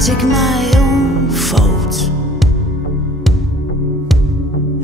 take my own fault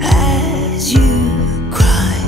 as you cry.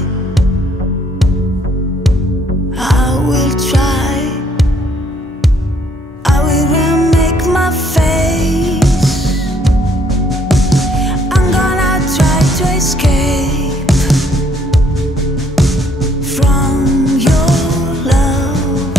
I will try. I will remake my face. I'm gonna try to escape from your love.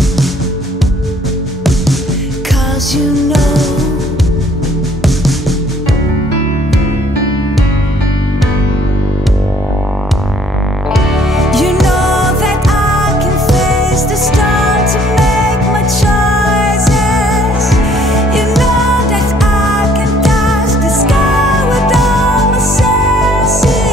Cause you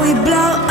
we blow